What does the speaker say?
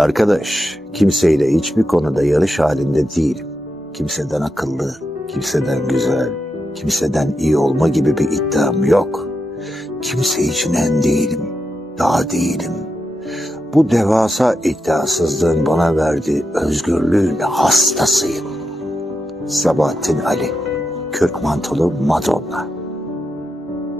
Arkadaş, kimseyle hiçbir konuda yarış halinde değilim. Kimseden akıllı, kimseden güzel, kimseden iyi olma gibi bir iddiam yok. Kimse için en değilim, daha değilim. Bu devasa iddiasızlığın bana verdiği özgürlüğün hastasıyım. Sabahattin Ali, Kürk Mantolu Madonna.